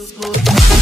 beautiful.